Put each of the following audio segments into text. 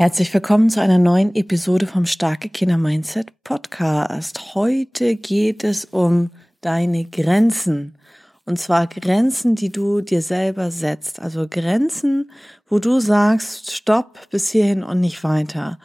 Herzlich willkommen zu einer neuen Episode vom Starke Kinder Mindset Podcast. Heute geht es um deine Grenzen. Und zwar Grenzen, die du dir selber setzt. Also Grenzen, wo du sagst, stopp bis hierhin und nicht weiter.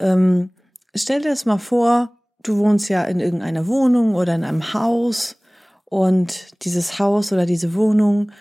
Ähm, stell dir das mal vor, du wohnst ja in irgendeiner Wohnung oder in einem Haus und dieses Haus oder diese Wohnung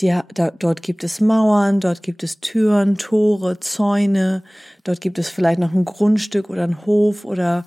die, da, dort gibt es Mauern, dort gibt es Türen, Tore, Zäune, dort gibt es vielleicht noch ein Grundstück oder ein Hof oder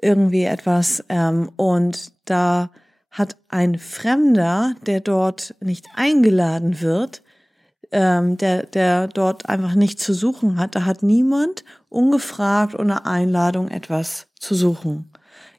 irgendwie etwas. Ähm, und da hat ein Fremder, der dort nicht eingeladen wird, ähm, der, der dort einfach nicht zu suchen hat, da hat niemand ungefragt ohne Einladung etwas zu suchen.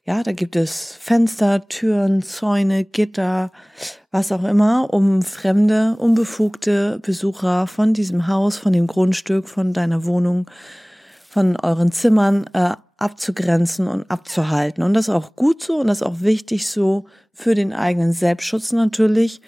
Ja, da gibt es Fenster, Türen, Zäune, Gitter, was auch immer, um fremde, unbefugte Besucher von diesem Haus, von dem Grundstück, von deiner Wohnung, von euren Zimmern äh, abzugrenzen und abzuhalten. Und das ist auch gut so und das ist auch wichtig so für den eigenen Selbstschutz natürlich.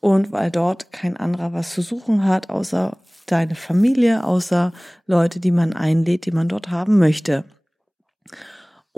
Und weil dort kein anderer was zu suchen hat, außer deine Familie, außer Leute, die man einlädt, die man dort haben möchte.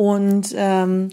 Und ähm,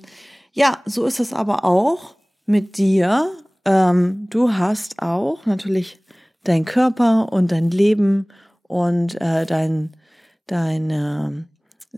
ja, so ist es aber auch mit dir. Ähm, du hast auch natürlich dein Körper und dein Leben und äh, dein, dein, äh,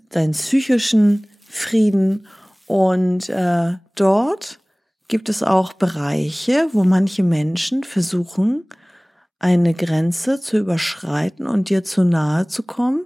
dein psychischen Frieden. Und äh, dort gibt es auch Bereiche, wo manche Menschen versuchen, eine Grenze zu überschreiten und dir zu nahe zu kommen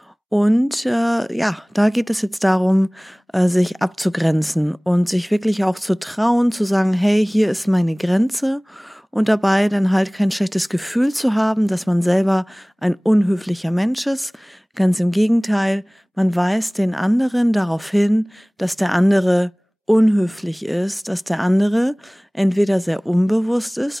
und äh, ja, da geht es jetzt darum, äh, sich abzugrenzen und sich wirklich auch zu trauen, zu sagen, hey, hier ist meine Grenze und dabei dann halt kein schlechtes Gefühl zu haben, dass man selber ein unhöflicher Mensch ist. Ganz im Gegenteil, man weist den anderen darauf hin, dass der andere unhöflich ist, dass der andere entweder sehr unbewusst ist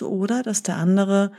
oder dass der andere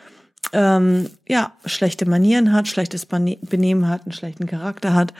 ähm, ja, schlechte Manieren hat, schlechtes Benehmen hat, einen schlechten Charakter hat,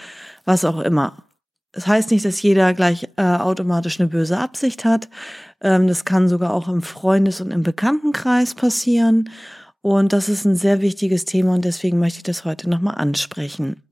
was auch immer. Das heißt nicht, dass jeder gleich äh, automatisch eine böse Absicht hat. Ähm, das kann sogar auch im Freundes- und im Bekanntenkreis passieren. Und das ist ein sehr wichtiges Thema und deswegen möchte ich das heute nochmal ansprechen.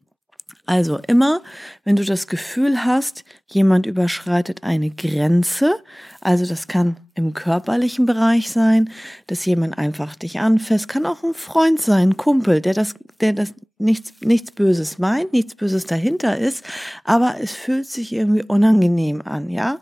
Also immer, wenn du das Gefühl hast, jemand überschreitet eine Grenze, also das kann im körperlichen Bereich sein, dass jemand einfach dich anfasst, kann auch ein Freund sein, ein Kumpel, der das, der das nichts, nichts Böses meint, nichts Böses dahinter ist, aber es fühlt sich irgendwie unangenehm an, ja.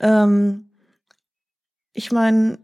Ähm, ich meine,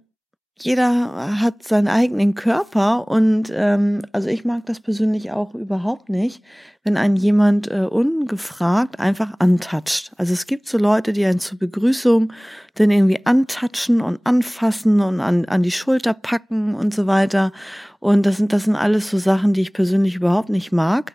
jeder hat seinen eigenen Körper und ähm, also ich mag das persönlich auch überhaupt nicht, wenn ein jemand äh, ungefragt einfach antatscht. Also es gibt so Leute, die einen zur Begrüßung dann irgendwie antatschen und anfassen und an, an die Schulter packen und so weiter. Und das sind, das sind alles so Sachen, die ich persönlich überhaupt nicht mag.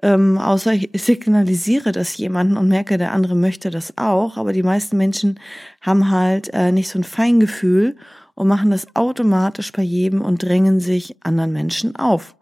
Ähm, außer ich signalisiere das jemanden und merke, der andere möchte das auch. Aber die meisten Menschen haben halt äh, nicht so ein Feingefühl und machen das automatisch bei jedem und drängen sich anderen Menschen auf.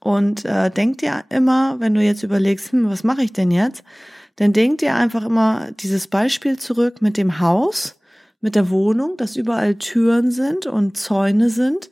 Und äh, denk dir immer, wenn du jetzt überlegst, hm, was mache ich denn jetzt, dann denk dir einfach immer dieses Beispiel zurück mit dem Haus, mit der Wohnung, dass überall Türen sind und Zäune sind.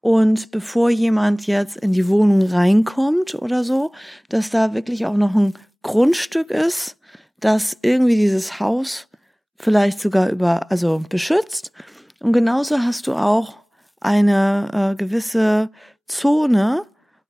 Und bevor jemand jetzt in die Wohnung reinkommt oder so, dass da wirklich auch noch ein Grundstück ist, das irgendwie dieses Haus vielleicht sogar über, also beschützt und genauso hast du auch eine äh, gewisse Zone,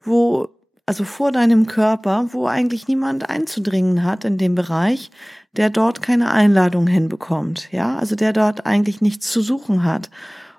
wo, also vor deinem Körper, wo eigentlich niemand einzudringen hat in dem Bereich, der dort keine Einladung hinbekommt, ja, also der dort eigentlich nichts zu suchen hat.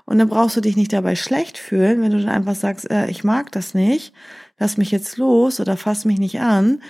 Und dann brauchst du dich nicht dabei schlecht fühlen, wenn du dann einfach sagst, äh, ich mag das nicht, lass mich jetzt los oder fass mich nicht an.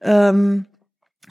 Ähm,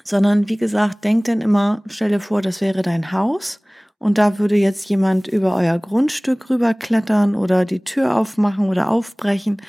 sondern wie gesagt, denk denn immer, stell dir vor, das wäre dein Haus und da würde jetzt jemand über euer Grundstück rüberklettern oder die Tür aufmachen oder aufbrechen,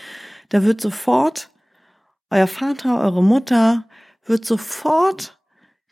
da wird sofort euer Vater, eure Mutter wird sofort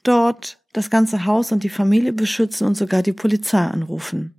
dort das ganze Haus und die Familie beschützen und sogar die Polizei anrufen.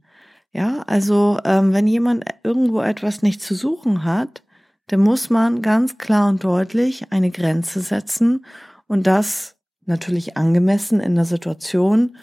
Ja, also ähm, wenn jemand irgendwo etwas nicht zu suchen hat, dann muss man ganz klar und deutlich eine Grenze setzen und das natürlich angemessen in der Situation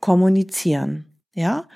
kommunizieren. Ja,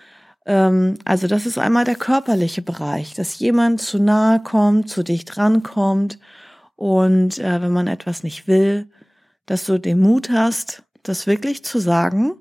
ähm, also das ist einmal der körperliche Bereich, dass jemand zu nahe kommt, zu dicht rankommt und äh, wenn man etwas nicht will, dass du den Mut hast, das wirklich zu sagen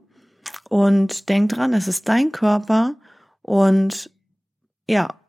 und denk dran, es ist dein Körper und ja,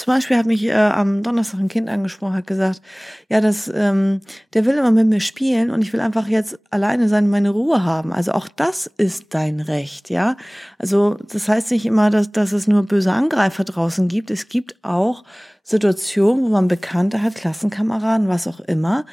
zum Beispiel hat mich äh, am Donnerstag ein Kind angesprochen, hat gesagt, ja, das, ähm, der will immer mit mir spielen und ich will einfach jetzt alleine sein meine Ruhe haben. Also auch das ist dein Recht, ja. Also das heißt nicht immer, dass, dass es nur böse Angreifer draußen gibt. Es gibt auch Situationen, wo man Bekannte hat, Klassenkameraden, was auch immer,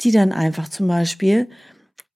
die dann einfach zum Beispiel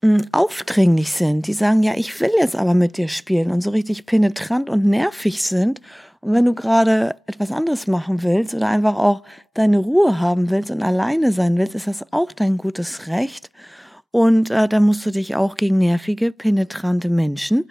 hm, aufdringlich sind. Die sagen, ja, ich will jetzt aber mit dir spielen und so richtig penetrant und nervig sind und wenn du gerade etwas anderes machen willst oder einfach auch deine Ruhe haben willst und alleine sein willst, ist das auch dein gutes Recht. Und äh, da musst du dich auch gegen nervige, penetrante Menschen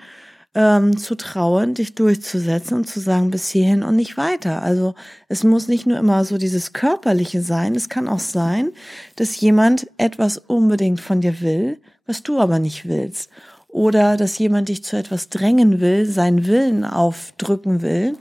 ähm, zu trauen, dich durchzusetzen und zu sagen, bis hierhin und nicht weiter. Also es muss nicht nur immer so dieses Körperliche sein, es kann auch sein, dass jemand etwas unbedingt von dir will, was du aber nicht willst. Oder dass jemand dich zu etwas drängen will, seinen Willen aufdrücken will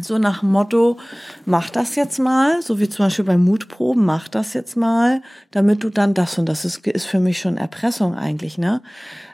so nach Motto, mach das jetzt mal, so wie zum Beispiel bei Mutproben, mach das jetzt mal, damit du dann das und das ist, ist für mich schon Erpressung eigentlich, ne?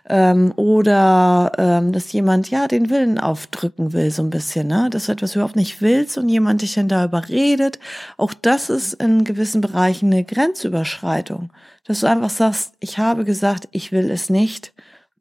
Ähm, oder ähm, dass jemand ja den Willen aufdrücken will, so ein bisschen, ne? Dass du etwas überhaupt nicht willst und jemand dich dann da überredet. Auch das ist in gewissen Bereichen eine Grenzüberschreitung. Dass du einfach sagst, ich habe gesagt, ich will es nicht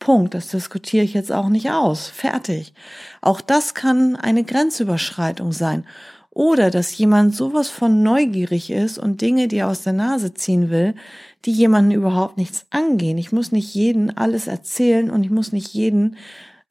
Punkt. Das diskutiere ich jetzt auch nicht aus. Fertig. Auch das kann eine Grenzüberschreitung sein. Oder dass jemand sowas von neugierig ist und Dinge, die er aus der Nase ziehen will, die jemanden überhaupt nichts angehen. Ich muss nicht jeden alles erzählen und ich muss nicht jeden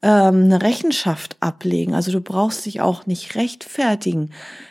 ähm, eine Rechenschaft ablegen. Also du brauchst dich auch nicht rechtfertigen.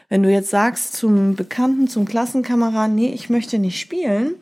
Wenn du jetzt sagst zum Bekannten, zum Klassenkameraden, nee, ich möchte nicht spielen,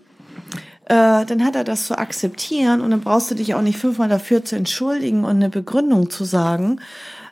äh, dann hat er das zu akzeptieren und dann brauchst du dich auch nicht fünfmal dafür zu entschuldigen und eine Begründung zu sagen.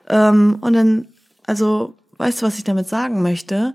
Ähm, und dann, also, weißt du, was ich damit sagen möchte?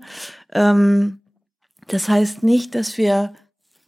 Ähm, das heißt nicht, dass wir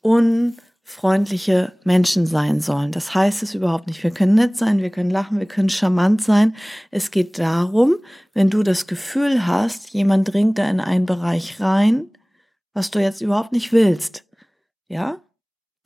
unfreundliche Menschen sein sollen. Das heißt es überhaupt nicht. Wir können nett sein, wir können lachen, wir können charmant sein. Es geht darum, wenn du das Gefühl hast, jemand dringt da in einen Bereich rein, was du jetzt überhaupt nicht willst. Ja?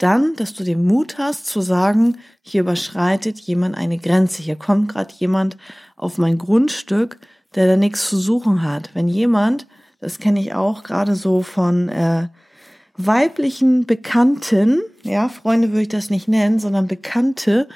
Dann, dass du den Mut hast zu sagen, hier überschreitet jemand eine Grenze, hier kommt gerade jemand auf mein Grundstück, der da nichts zu suchen hat. Wenn jemand, das kenne ich auch gerade so von äh, weiblichen Bekannten, ja, Freunde würde ich das nicht nennen, sondern Bekannte,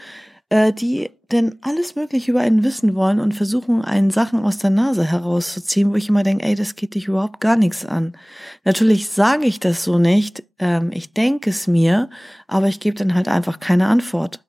äh, die denn alles Mögliche über einen wissen wollen und versuchen, einen Sachen aus der Nase herauszuziehen, wo ich immer denke, ey, das geht dich überhaupt gar nichts an. Natürlich sage ich das so nicht, ähm, ich denke es mir, aber ich gebe dann halt einfach keine Antwort.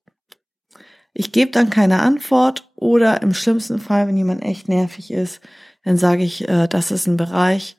Ich gebe dann keine Antwort oder im schlimmsten Fall, wenn jemand echt nervig ist, dann sage ich, äh, das ist ein Bereich,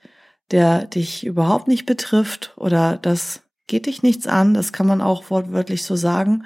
der dich überhaupt nicht betrifft oder das geht dich nichts an, das kann man auch wortwörtlich so sagen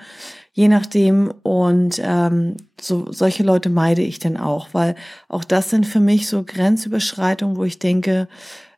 je nachdem. Und ähm, so solche Leute meide ich dann auch, weil auch das sind für mich so Grenzüberschreitungen, wo ich denke,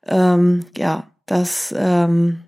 ähm, ja, das, ähm,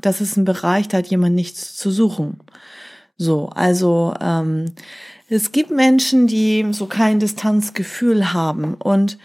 das ist ein Bereich, da hat jemand nichts zu suchen. So, also ähm, es gibt Menschen, die so kein Distanzgefühl haben und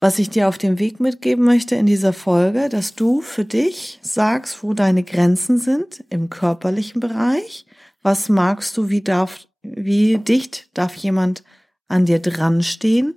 was ich dir auf dem Weg mitgeben möchte in dieser Folge, dass du für dich sagst, wo deine Grenzen sind im körperlichen Bereich, was magst du? Wie darf, wie dicht darf jemand an dir dran stehen?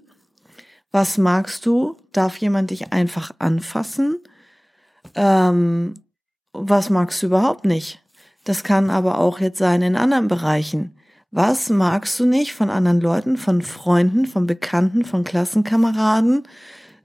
Was magst du? Darf jemand dich einfach anfassen? Ähm, was magst du überhaupt nicht? Das kann aber auch jetzt sein in anderen Bereichen. Was magst du nicht von anderen Leuten, von Freunden, von Bekannten, von Klassenkameraden,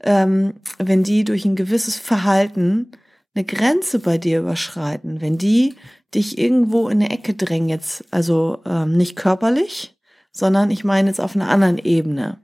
ähm, wenn die durch ein gewisses Verhalten eine Grenze bei dir überschreiten, wenn die dich irgendwo in eine Ecke drängen jetzt, also ähm, nicht körperlich, sondern ich meine jetzt auf einer anderen Ebene.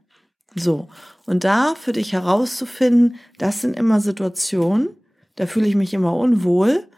So. Und da für dich herauszufinden, das sind immer Situationen, da fühle ich mich immer unwohl.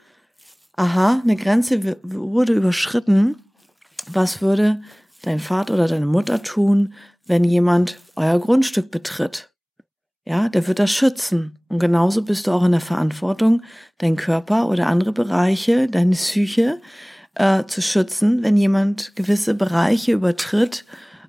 Aha, eine Grenze wurde überschritten. Was würde dein Vater oder deine Mutter tun, wenn jemand euer Grundstück betritt? Ja, der wird das schützen. Und genauso bist du auch in der Verantwortung, deinen Körper oder andere Bereiche, deine Psyche äh, zu schützen, wenn jemand gewisse Bereiche übertritt,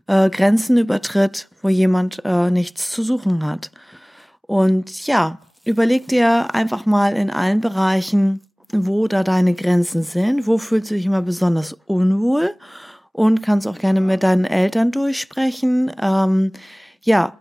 äh, Grenzen übertritt, wo jemand äh, nichts zu suchen hat. Und ja, überleg dir einfach mal in allen Bereichen, wo da deine Grenzen sind, wo fühlst du dich immer besonders unwohl und kannst auch gerne mit deinen Eltern durchsprechen. Ähm, ja,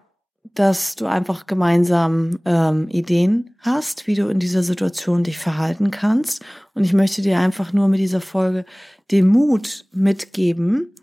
dass du einfach gemeinsam ähm, Ideen hast, wie du in dieser Situation dich verhalten kannst. Und ich möchte dir einfach nur mit dieser Folge den Mut mitgeben,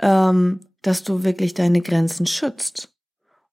ähm, dass du wirklich deine Grenzen schützt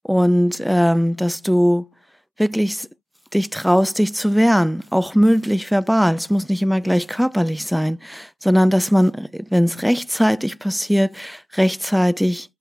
und ähm, dass du wirklich dich traust, dich zu wehren, auch mündlich, verbal. Es muss nicht immer gleich körperlich sein, sondern dass man, wenn es rechtzeitig passiert, rechtzeitig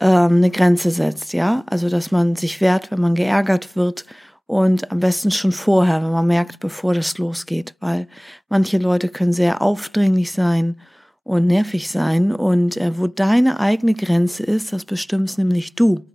ähm, eine Grenze setzt, ja. Also dass man sich wehrt, wenn man geärgert wird und am besten schon vorher, wenn man merkt, bevor das losgeht, weil manche Leute können sehr aufdringlich sein und nervig sein und äh, wo deine eigene Grenze ist, das bestimmst nämlich du.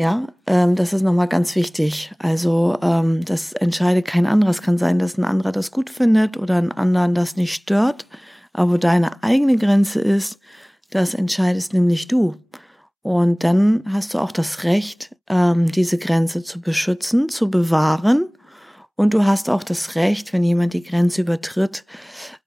Ja, ähm, das ist nochmal ganz wichtig. Also ähm, das entscheidet kein anderer. Es kann sein, dass ein anderer das gut findet oder ein anderen das nicht stört. Aber wo deine eigene Grenze ist, das entscheidest nämlich du. Und dann hast du auch das Recht, ähm, diese Grenze zu beschützen, zu bewahren. Und du hast auch das Recht, wenn jemand die Grenze übertritt,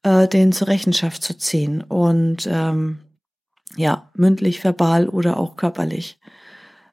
äh, den zur Rechenschaft zu ziehen. Und ähm, ja, mündlich, verbal oder auch körperlich.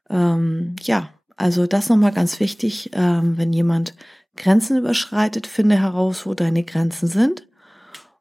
Ähm, ja, also das nochmal ganz wichtig, ähm, wenn jemand Grenzen überschreitet, finde heraus, wo deine Grenzen sind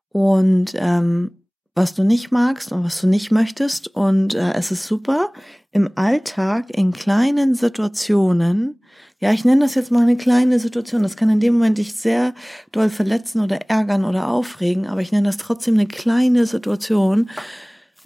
und ähm, was du nicht magst und was du nicht möchtest. Und äh, es ist super, im Alltag, in kleinen Situationen, ja, ich nenne das jetzt mal eine kleine Situation, das kann in dem Moment dich sehr doll verletzen oder ärgern oder aufregen, aber ich nenne das trotzdem eine kleine Situation,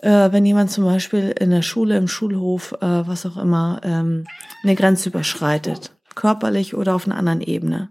äh, wenn jemand zum Beispiel in der Schule, im Schulhof, äh, was auch immer, ähm, eine Grenze überschreitet, körperlich oder auf einer anderen Ebene.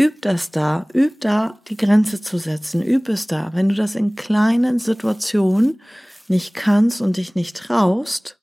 Üb das da, üb da, die Grenze zu setzen, üb es da. Wenn du das in kleinen Situationen nicht kannst und dich nicht traust,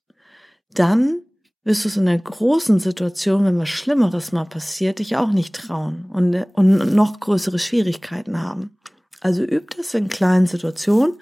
dann wirst du es in der großen Situation, wenn was Schlimmeres mal passiert, dich auch nicht trauen und, und noch größere Schwierigkeiten haben. Also üb das in kleinen Situationen.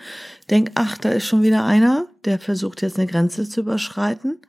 Denk, ach, da ist schon wieder einer, der versucht jetzt eine Grenze zu überschreiten.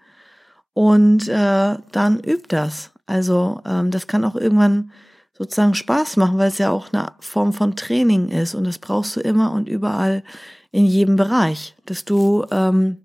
Und äh, dann üb das. Also ähm, das kann auch irgendwann sozusagen Spaß machen, weil es ja auch eine Form von Training ist. Und das brauchst du immer und überall in jedem Bereich, dass du ähm,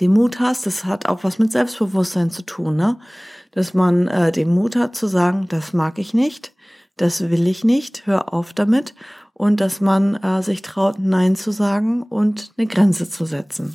den Mut hast. Das hat auch was mit Selbstbewusstsein zu tun, ne? Dass man äh, den Mut hat zu sagen, das mag ich nicht, das will ich nicht, hör auf damit und dass man äh, sich traut, Nein zu sagen und eine Grenze zu setzen.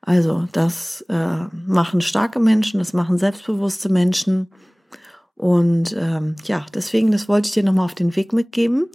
Also das äh, machen starke Menschen, das machen selbstbewusste Menschen. Und ähm, ja, deswegen, das wollte ich dir nochmal auf den Weg mitgeben.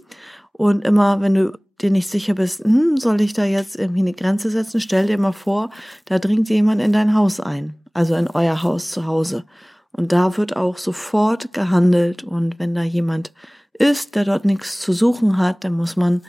Und immer, wenn du dir nicht sicher bist, hm, soll ich da jetzt irgendwie eine Grenze setzen, stell dir mal vor, da dringt jemand in dein Haus ein, also in euer Haus zu Hause. Und da wird auch sofort gehandelt. Und wenn da jemand ist, der dort nichts zu suchen hat, dann muss man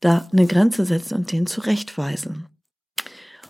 da eine Grenze setzen und den zurechtweisen.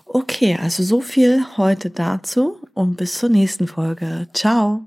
Okay, also so viel heute dazu und bis zur nächsten Folge. Ciao.